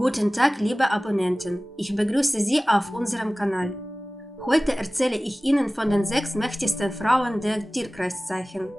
Guten Tag, liebe Abonnenten. Ich begrüße Sie auf unserem Kanal. Heute erzähle ich Ihnen von den sechs mächtigsten Frauen der Tierkreiszeichen.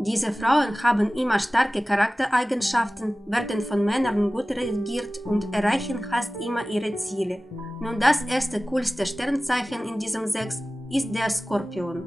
Diese Frauen haben immer starke Charaktereigenschaften, werden von Männern gut regiert und erreichen fast immer ihre Ziele. Nun das erste coolste Sternzeichen in diesem sechs ist der Skorpion.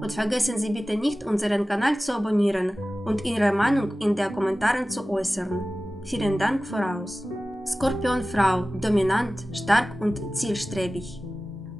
Und vergessen Sie bitte nicht, unseren Kanal zu abonnieren und Ihre Meinung in den Kommentaren zu äußern. Vielen Dank voraus. Skorpionfrau, dominant, stark und zielstrebig.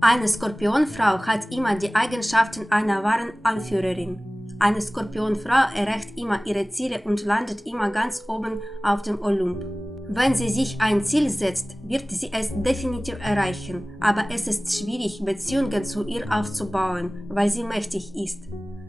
Eine Skorpionfrau hat immer die Eigenschaften einer wahren Anführerin. Eine Skorpionfrau erreicht immer ihre Ziele und landet immer ganz oben auf dem Olymp. Wenn sie sich ein Ziel setzt, wird sie es definitiv erreichen, aber es ist schwierig, Beziehungen zu ihr aufzubauen, weil sie mächtig ist.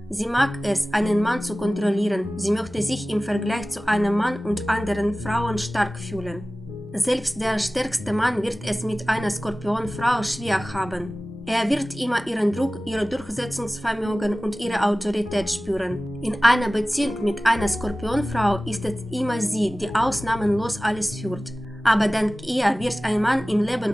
Sie mag es, einen Mann zu kontrollieren, sie möchte sich im Vergleich zu einem Mann und anderen Frauen stark fühlen. Selbst der stärkste Mann wird es mit einer Skorpionfrau schwer haben. Er wird immer ihren Druck, ihr Durchsetzungsvermögen und ihre Autorität spüren. In einer Beziehung mit einer Skorpionfrau ist es immer sie, die ausnahmenlos alles führt. Aber dank ihr wird ein Mann im Leben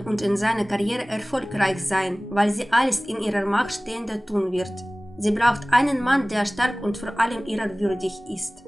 und in seiner Karriere erfolgreich sein, weil sie alles in ihrer Macht Stehende tun wird. Sie braucht einen Mann, der stark und vor allem ihrer würdig ist.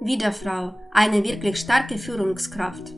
Widerfrau, eine wirklich starke Führungskraft.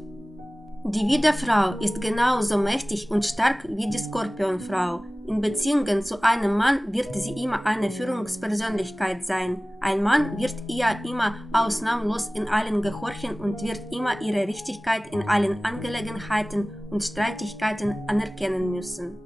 Die Widerfrau ist genauso mächtig und stark wie die Skorpionfrau. In Beziehungen zu einem Mann wird sie immer eine Führungspersönlichkeit sein. Ein Mann wird ihr immer ausnahmlos in allen gehorchen und wird immer ihre Richtigkeit in allen Angelegenheiten und Streitigkeiten anerkennen müssen.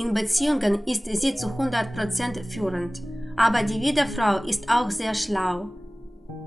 In Beziehungen ist sie zu 100% führend, aber die Widerfrau ist auch sehr schlau.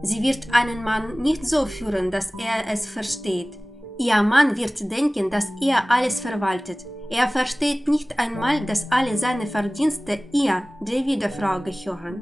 Sie wird einen Mann nicht so führen, dass er es versteht. Ihr Mann wird denken, dass er alles verwaltet. Er versteht nicht einmal, dass alle seine Verdienste ihr, der Wiederfrau, gehören.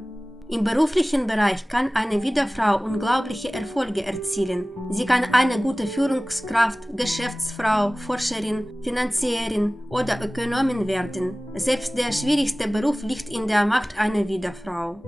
Im beruflichen Bereich kann eine Wiederfrau unglaubliche Erfolge erzielen. Sie kann eine gute Führungskraft, Geschäftsfrau, Forscherin, Finanzierin oder Ökonomin werden. Selbst der schwierigste Beruf liegt in der Macht einer Wiederfrau.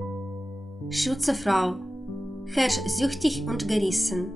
Schützefrau, herrschsüchtig und gerissen.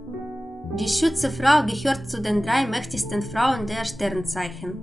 Die Schützefrau gehört zu den drei mächtigsten Frauen der Sternzeichen.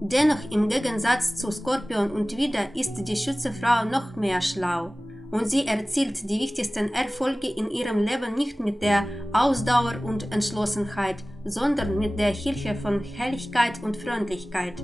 Dennoch im Gegensatz zu Skorpion und Widder ist die Schützefrau noch mehr schlau und sie erzielt die wichtigsten Erfolge in ihrem Leben nicht mit der Ausdauer und Entschlossenheit, sondern mit der Hilfe von Helligkeit und Freundlichkeit.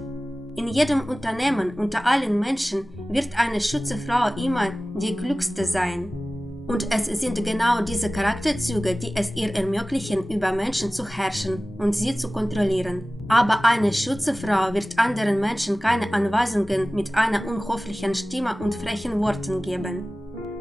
In jedem Unternehmen unter allen Menschen wird eine Schützefrau immer die klügste sein. Und es sind genau diese Charakterzüge, die es ihr ermöglichen, über Menschen zu herrschen und sie zu kontrollieren. Aber eine Schützefrau wird anderen Menschen keine Anweisungen mit einer unhofflichen Stimme und frechen Worten geben.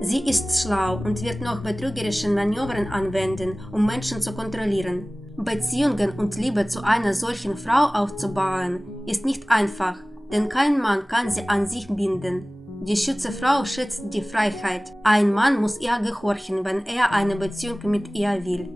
Sie ist schlau und wird noch betrügerische Manövern anwenden, um Menschen zu kontrollieren. Beziehungen und Liebe zu einer solchen Frau aufzubauen, ist nicht einfach, denn kein Mann kann sie an sich binden. Die Schützefrau schätzt die Freiheit. Ein Mann muss ihr gehorchen, wenn er eine Beziehung mit ihr will.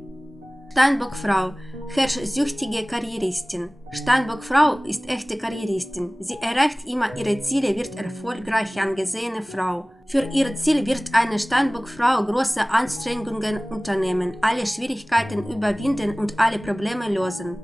Steinbockfrau, herrschsüchtige Karrieristin. Steinbockfrau ist echte Karrieristin. Sie erreicht immer ihre Ziele, wird erfolgreich angesehene Frau. Für ihr Ziel wird eine Steinbockfrau große Anstrengungen unternehmen, alle Schwierigkeiten überwinden und alle Probleme lösen.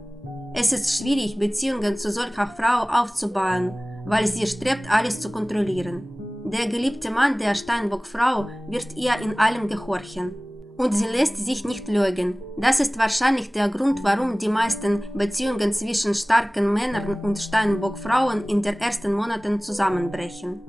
Es ist schwierig, Beziehungen zu solcher Frau aufzubauen, weil sie strebt, alles zu kontrollieren. Der geliebte Mann der Steinbockfrau wird ihr in allem gehorchen. Und sie lässt sich nicht lügen. Das ist wahrscheinlich der Grund, warum die meisten Beziehungen zwischen starken Männern und Steinbockfrauen in den ersten Monaten zusammenbrechen.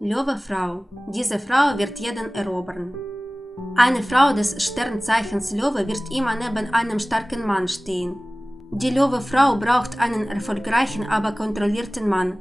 Löwefrau. Diese Frau wird jeden erobern. Eine Frau des Sternzeichens Löwe wird immer neben einem starken Mann stehen. Die Löwefrau braucht einen erfolgreichen, aber kontrollierten Mann,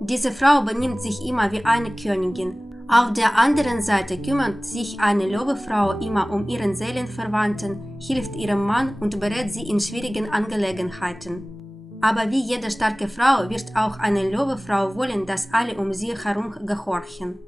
diese Frau benimmt sich immer wie eine Königin. Auf der anderen Seite kümmert sich eine Löwefrau immer um ihren Seelenverwandten, hilft ihrem Mann und berät sie in schwierigen Angelegenheiten. Aber wie jede starke Frau wird auch eine Löwefrau wollen, dass alle um sie herum gehorchen.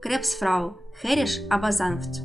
Krebsfrau, herrisch, aber sanft.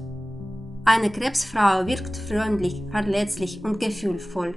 Eine Krebsfrau wirkt freundlich, verletzlich und gefühlvoll.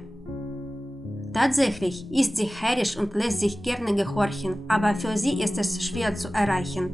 Tatsächlich ist sie herrisch und lässt sich gerne gehorchen, aber für sie ist es schwer zu erreichen.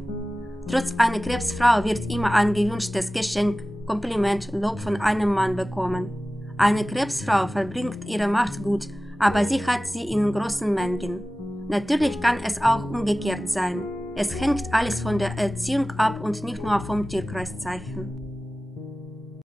Trotz einer Krebsfrau wird immer ein gewünschtes Geschenk, Kompliment, Lob von einem Mann bekommen. Eine Krebsfrau verbringt ihre Macht gut, aber sie hat sie in großen Mengen. Natürlich kann es auch umgekehrt sein. Es hängt alles von der Erziehung ab und nicht nur vom Tierkreiszeichen.